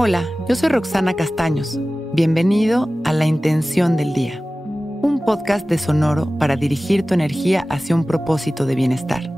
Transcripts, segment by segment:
Hola, yo soy Roxana Castaños. Bienvenido a La Intención del Día, un podcast de Sonoro para dirigir tu energía hacia un propósito de bienestar.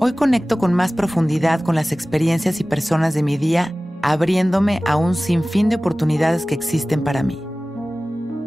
Hoy conecto con más profundidad con las experiencias y personas de mi día, abriéndome a un sinfín de oportunidades que existen para mí.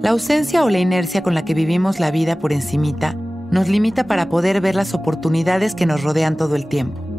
La ausencia o la inercia con la que vivimos la vida por encimita nos limita para poder ver las oportunidades que nos rodean todo el tiempo.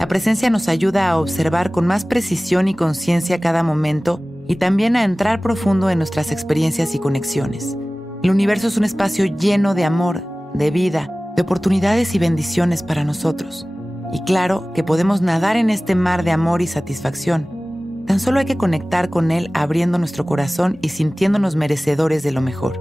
La presencia nos ayuda a observar con más precisión y conciencia cada momento y también a entrar profundo en nuestras experiencias y conexiones. El universo es un espacio lleno de amor, de vida, de oportunidades y bendiciones para nosotros. Y claro que podemos nadar en este mar de amor y satisfacción. Tan solo hay que conectar con él abriendo nuestro corazón y sintiéndonos merecedores de lo mejor.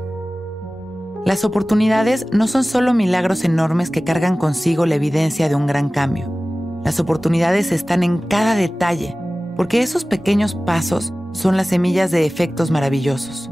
Las oportunidades no son solo milagros enormes que cargan consigo la evidencia de un gran cambio las oportunidades están en cada detalle, porque esos pequeños pasos son las semillas de efectos maravillosos.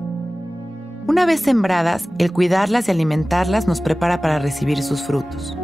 Una vez sembradas, el cuidarlas y alimentarlas nos prepara para recibir sus frutos.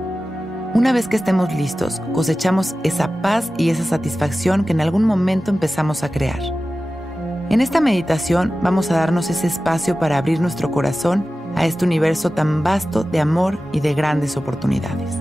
Una vez que estemos listos, cosechamos esa paz y esa satisfacción que en algún momento empezamos a crear. En esta meditación vamos a darnos ese espacio para abrir nuestro corazón a este universo tan vasto de amor y de grandes oportunidades.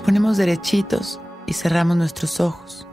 Ponemos derechitos y cerramos nuestros ojos.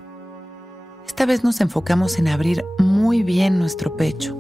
Esta vez nos enfocamos en abrir muy bien nuestro pecho.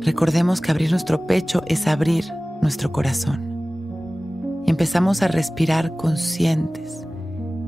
Recordemos que abrir nuestro pecho es abrir nuestro corazón. Y empezamos a respirar conscientes,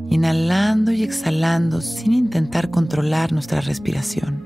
inhalando y exhalando sin intentar controlar nuestra respiración.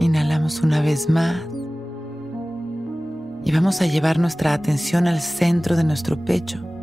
Inhalamos una vez más y vamos a llevar nuestra atención al centro de nuestro pecho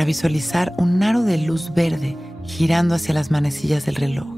para visualizar un aro de luz verde girando hacia las manecillas del reloj.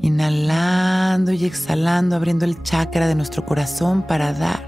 Inhalando y exhalando, abriendo el chakra de nuestro corazón para dar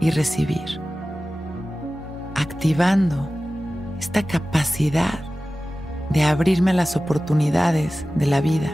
y recibir. Activando esta capacidad de abrirme a las oportunidades de la vida.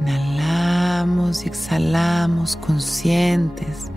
Inhalamos y exhalamos conscientes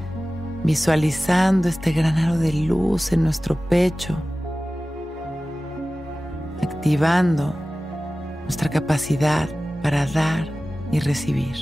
visualizando este granado de luz en nuestro pecho, activando nuestra capacidad para dar y recibir.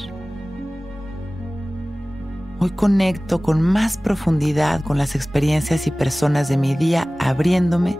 Hoy conecto con más profundidad con las experiencias y personas de mi día, abriéndome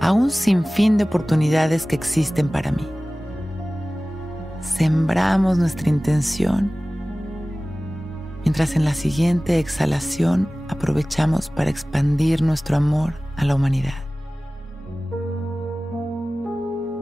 a un sinfín de oportunidades que existen para mí. Sembramos nuestra intención mientras en la siguiente exhalación aprovechamos para expandir nuestro amor a la humanidad.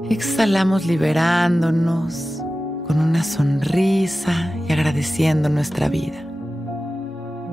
Exhalamos liberándonos con una sonrisa y agradeciendo nuestra vida.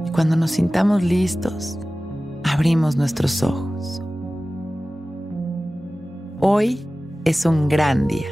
Y cuando nos sintamos listos, abrimos nuestros ojos. Hoy es un gran día